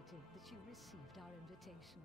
delighted that you received our invitation.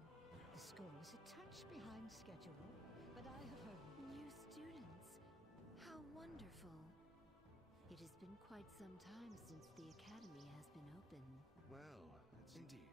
The school is a touch behind schedule, but I have heard New students. How wonderful. It has been quite some time since the academy has been open. Well, it's indeed.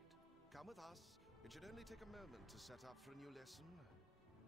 Come with us. It should only take a moment to set up for a new lesson.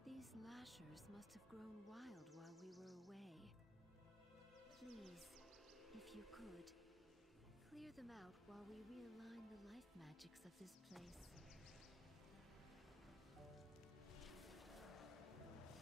These lashers must have grown wild while we were away. Please, if you could, clear them out while we realign the life magics of this place.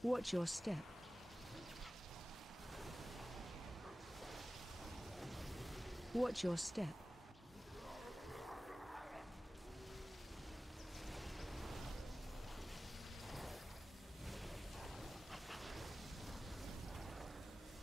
Watch your step. Watch your step.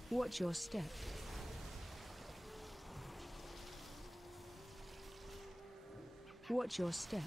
Watch your step. Watch your step.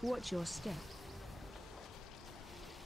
Watch your step.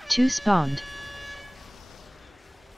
Two spawned.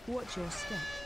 Watch your step.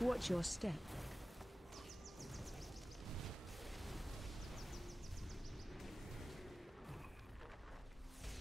Watch your step.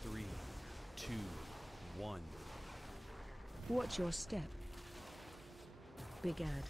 Three, two, one. Watch your step. Big ad.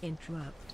Interrupt.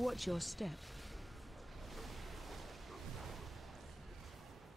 Watch your step.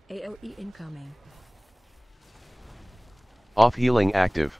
AOE incoming. Off healing active.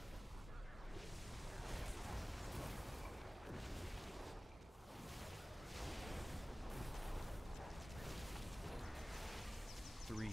Three,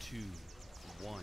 two, one.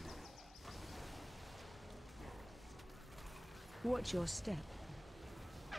Watch your step.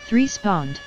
Three spawned.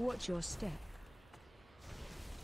Watch your step.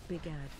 Big ad.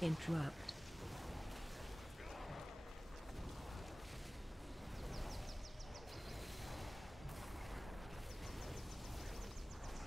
Interrupt.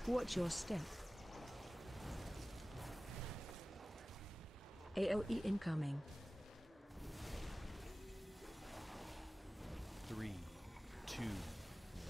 Watch your step. AOE incoming. Three, two,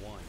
one.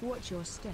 Watch your step.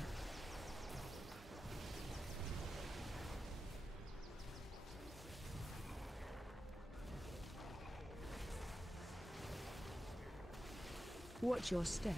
Watch your step.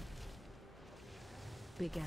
Big ad.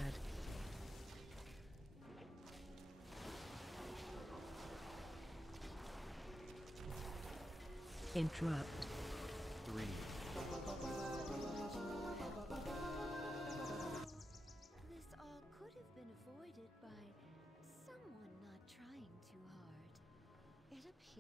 Interrupt. Three,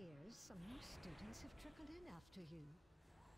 appears some new students have trickled in after you.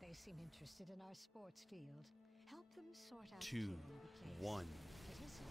They seem interested in our sports field. Help them sort out Two, clearing the place. one. It isn't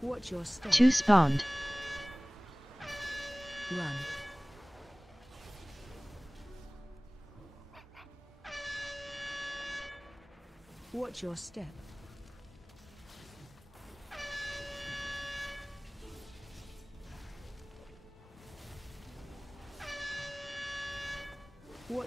quite. Watch your step. 2 spawned. Run. Watch your step.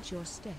Watch your step.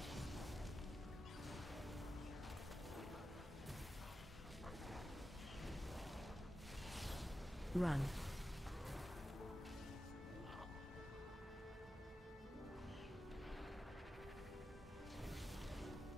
Run.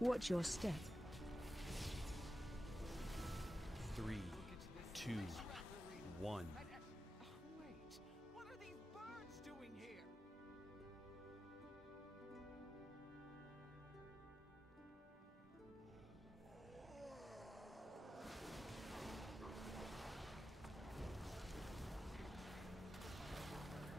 Watch your step.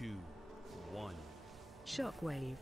Two, one. Shockwave.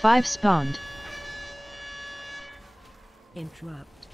5 spawned. Interrupt.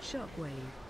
Shockwave.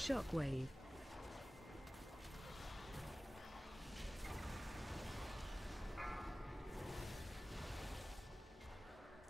Shockwave.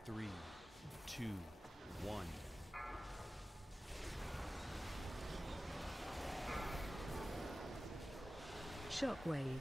Three, two, one. Shockwave.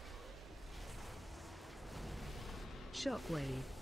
Shockwave.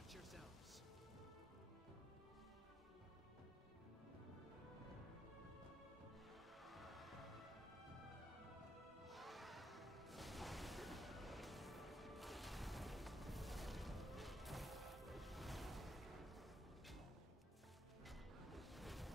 Watch yourselves.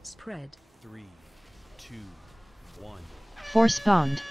Spread. Three, two, one. 4 spawned.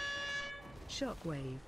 Shockwave.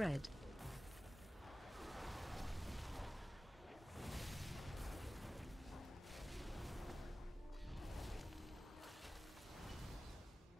Spread.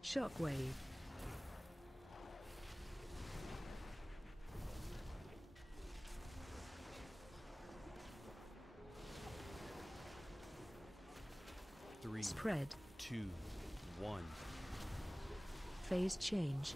Shockwave. Three, Spread. two, one. Phase change.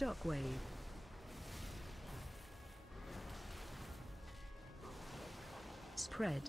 Shockwave. Spread.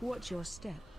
Watch your step.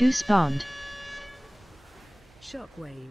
Two spawned. Shockwave.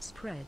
Spread.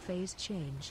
Phase change.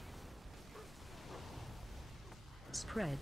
Spread.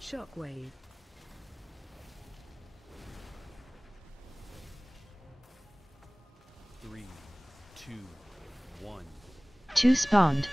Shockwave. Three, two, one. Two spawned.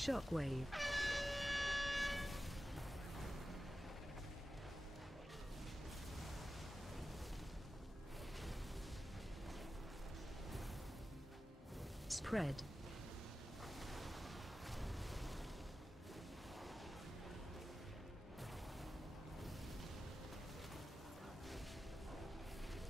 Shockwave. Spread.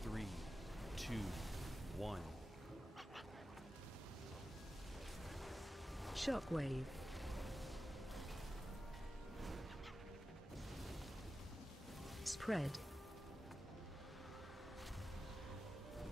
Three, two, one. Shockwave. Spread.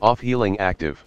Off healing active.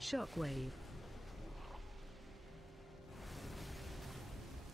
Shockwave.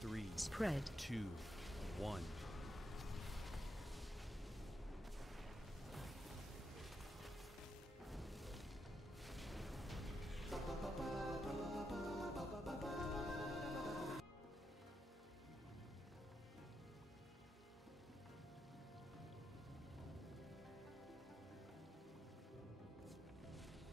Three, Spread. two, one.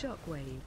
Shockwave.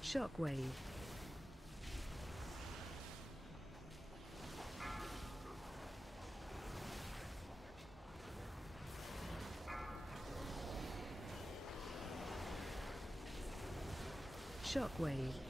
Shockwave. Shockwave.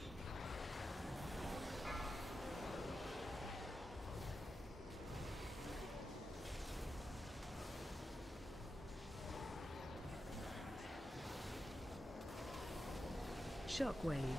Shockwave.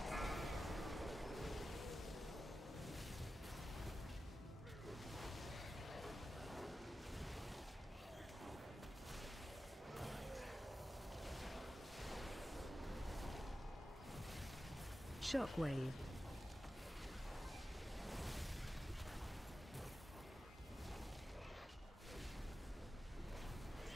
Shockwave.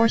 Four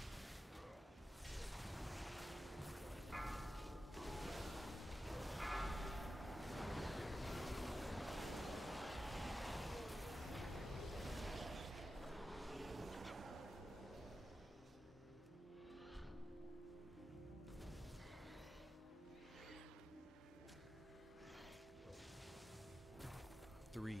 Three,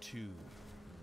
two,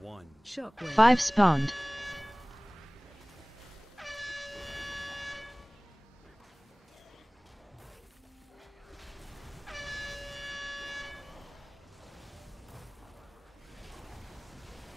one. Shockwave. 5 spawned.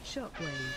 Shockwave.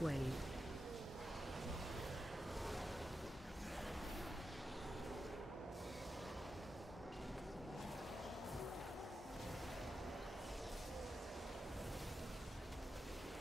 Shockwave.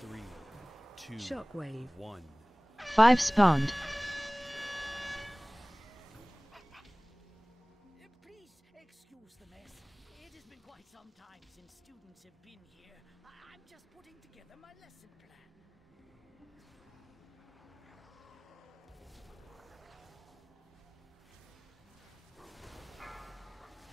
Three, two, Shockwave. one. 5 spawned.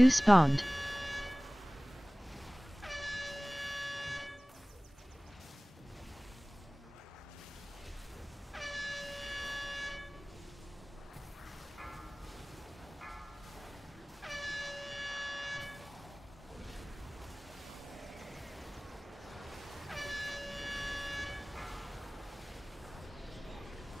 Two spawned.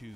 Two,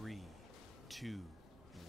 Three, two,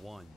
one.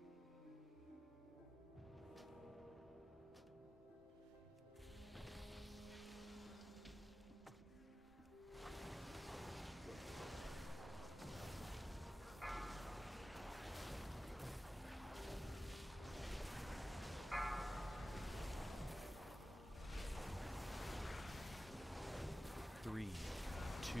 Two,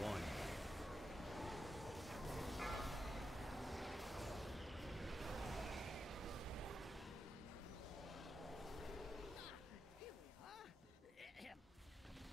one.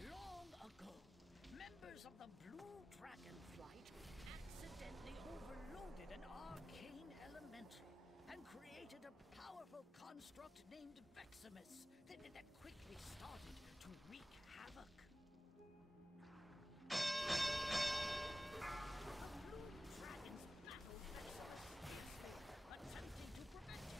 Long ago, members of the Blue Dragon Flight accidentally overloaded an arcane elemental and created a powerful construct named Vexamus that, that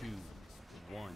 two, one.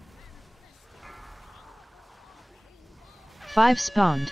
Five spawned.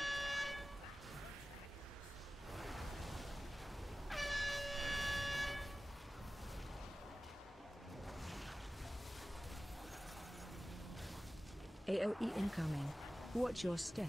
AOE incoming. Watch your step.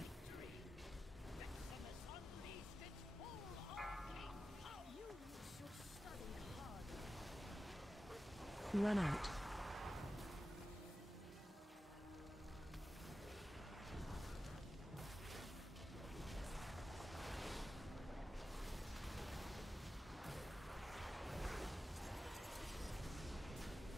Run out.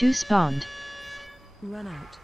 2 spawned. Run out.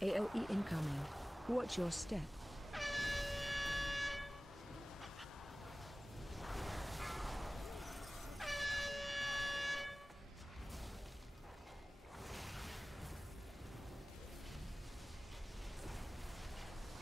AOE incoming. Watch your step.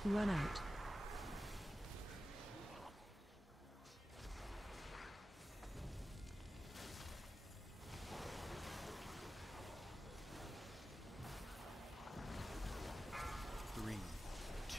Run out.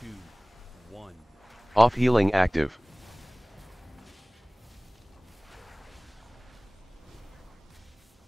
Two, one. Off healing active.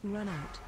Run out.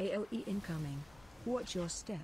AOE incoming. Watch your step.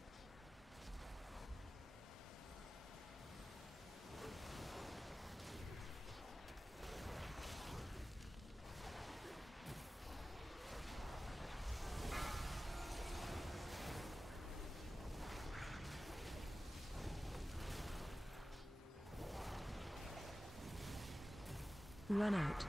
Run out.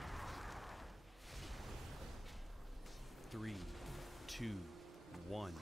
Three, two, one.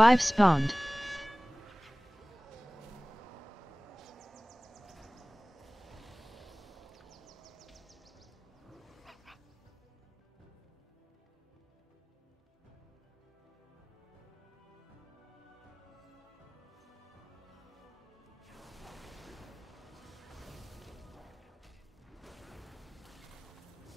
5 spawned.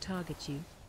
Target you.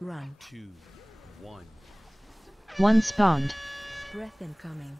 Run. two, one. 1 spawned. Breath incoming.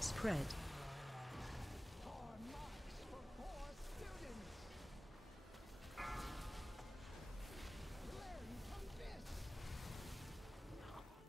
Spread.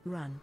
Run.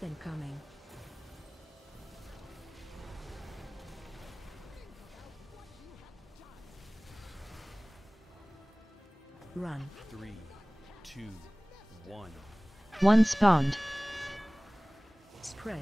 Breath incoming. Run. Three, two, one. 1 spawned. Spread.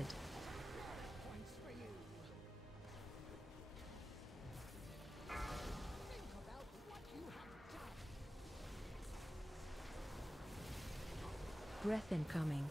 Breath incoming.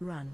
Run.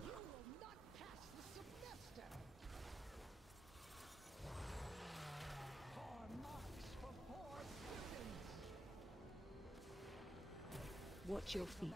Watch your feet.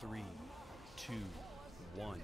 Three, two, one.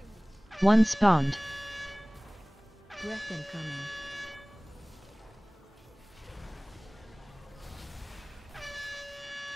1 spawned. Breath incoming.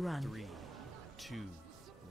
Run. Three, two,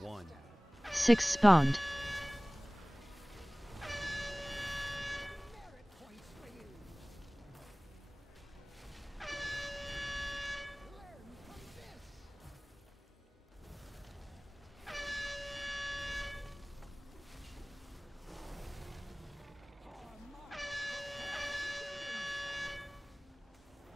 one. 6 spawned.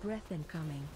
Breath incoming.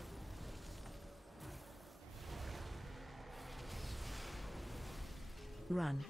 Run.